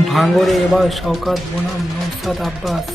ভাঙড়ে এবার শওকাত বনাম নৌসাদ আব্বাস।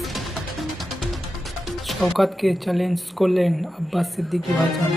শওকাতকে চ্যালেঞ্জ করলেন আব্বাস সিদ্দিকী ভাইজান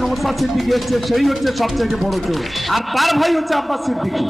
নৌসাদ সিদ্দিকি এসছে সেই হচ্ছে সবথেকে বড় চোর। আর তার ভাই হচ্ছে আব্বাস সিদ্দিকি।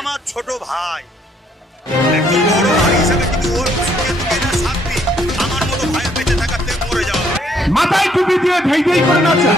আমার ছোট ভাই। একজন বড় ভাই হিসেবে কিন্তু ওর না শান্তি আমার মতো ভাইয়ের বেঁচে থাকার মরে যাওয়া মাথায় টুপি দিয়ে ঢেই ঢেই করে নাচা।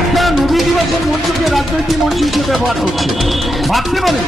একটা নবী দিবসের মঞ্চকে রাজনৈতিক মঞ্চ হিসেবে ব্যবহার করছে। ভাবতে পারেন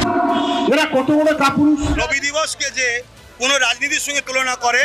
এরা কত বড় কাপুরুষ। নবী দিবসকে যে কোনো রাজনীতির সঙ্গে তুলনা করে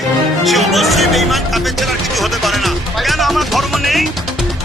সে অবশ্যই বেইমান কাপের ছাড়া কিছু হতে পারে না। কেন? আমার ধর্ম নেই।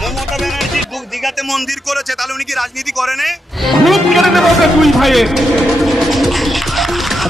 মমতা ব্যানার্জি দীঘাতে মন্দির করেছে তাহলে উনি কি রাজনীতি করেন ঘুম কেড়ে নেব দুই ভাইয়ের।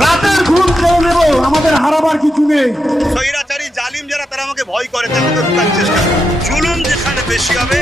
রাতের ঘুম কেড়ে নেব আমাদের হারাবার কিছু নেই। স্বৈরাচারী জালিম যারা তারা আমাকে ভয় করে তাদেরকে চেষ্টা করে। জুলুম যেখানে বেশি হবে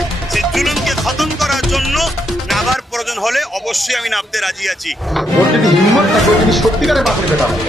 প্রয়োজন হলে অবশ্যই আমি নামতে রাজি আছি। ওর যদি হিম্মত থাকে যদি সত্যিকারের বাপের বেটা হয়,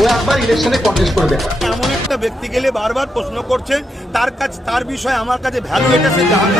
ও একবার ইলেকশনে কন্টেস্ট করে এমন একটা ব্যক্তি গেলে বারবার প্রশ্ন করছেন তার কাছে তার বিষয়ে আমার কাছে ভ্যালু এটা সে জাহান।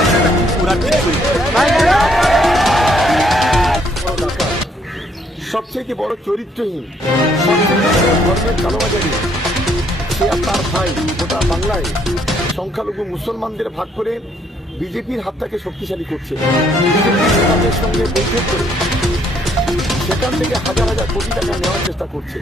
সবচেয়ে বড় চরিত্রহীন? ধর্মের কালোবাজারি? সে আর তার ভাই গোটা বাংলায় সংখ্যালঘু মুসলমানদের ভাগ করে বিজেপির হাতটাকে শক্তিশালী করছে। সেখান থেকে হাজার হাজার কোটি টাকা নেওয়ার চেষ্টা করছে।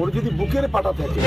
ওর যদি বুকের পাটা থাকে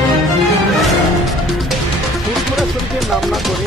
ফুরফুরা শরীফের নাম না করে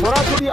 সরাসরি